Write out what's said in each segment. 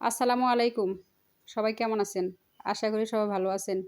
আসসালামু আলাইকুম। সবাই কেমন আছেন? আশা করি সবাই ভালো আছেন।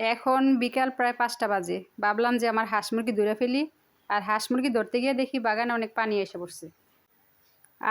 এখন বিকাল প্রায় পাঁচটা বাজে। ভাবলাম যে আমার হাঁস মুরগি ধরে ফেলি আর হাঁস মুরগি ধরতে গিয়ে দেখি বাগানে অনেক পানি এসে পড়ছে।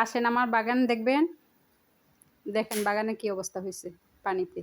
আসেন আমার বাগান দেখবেন। দেখেন বাগানে কি অবস্থা হয়েছে পানিতে।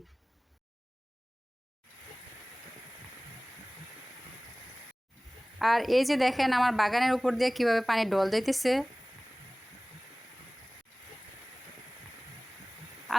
আর এই যে দেখেন আমার বাগানের উপর দিয়ে কীভাবে পানি ডল দিতেছে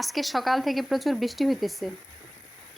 আজকে সকাল থেকে প্রচুর বৃষ্টি হইতেছে।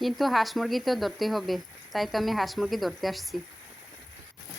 কিন্তু হাঁস মুরগি তো ধরতে হবে, তাই তো আমি হাঁস মুরগি ধরতে আসছি।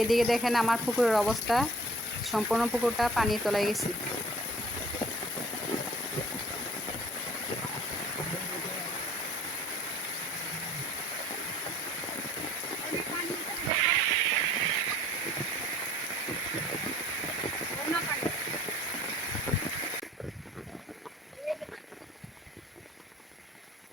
এদিকে দেখেন আমার পুকুরের অবস্থা, সম্পূর্ণ পুকুরটা পানি তোলায় গেছে।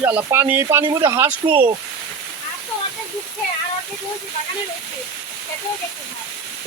ইয়ালা, পানি মধ্যে হাঁস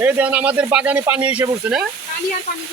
এই দেন আমাদের বাগানে পানি এসে পড়ছে, না? পানি আর পানি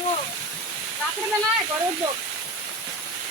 বেলায় উঠবো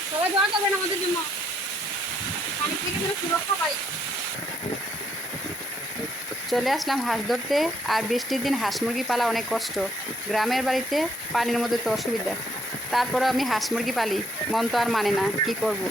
সবাই দোয়া করবেন আমাদের জন্য। পানি থেকে যেন সুরক্ষা পাই। চলে আসলাম হাঁস ধরতে, আর বৃষ্টির দিন হাঁস মুরগি পালা অনেক কষ্ট। গ্রামের বাড়িতে পানির মধ্যে তো অসুবিধা। তারপরে আমি হাঁস মুরগি পালি, মন তো আর মানে না, কি করব।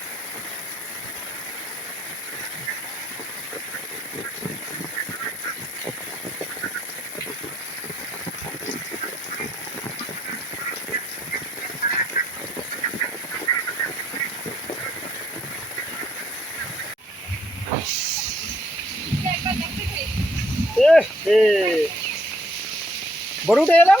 বড় উঠে এলাম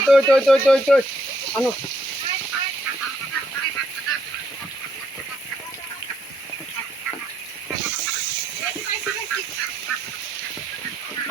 তো তো তো তো তো আনো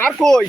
আর কই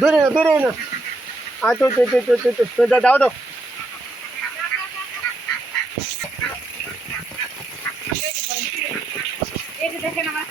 দূরে না দূরে না আর তো দাও দাও এই যে দেখেন আমার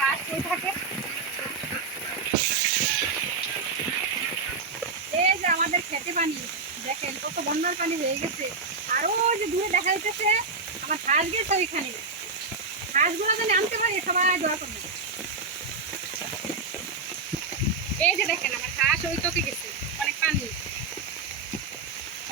দেখেন কত বন্যার পানি হয়ে গেছে। আর ওই যে দূরে দেখা যাচ্ছে আমার গেছে যদি আনতে পারি, সবাই করবে এই যে দেখেন আমার ওই চোখে গেছে অনেক পানি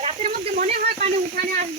রাতের মধ্যে মনে হয় পানি উঠানে আসবে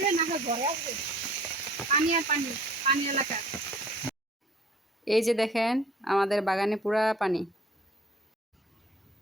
এই যে দেখেন, আমাদের বাগানে পুরা পানি।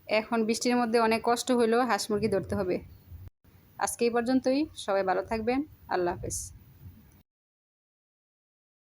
এখন বৃষ্টির মধ্যে অনেক কষ্ট হইলেও হাঁস মুরগি ধরতে হবে। আজকে এই পর্যন্তই। সবাই ভালো থাকবেন। আল্লাহ হাফেজ।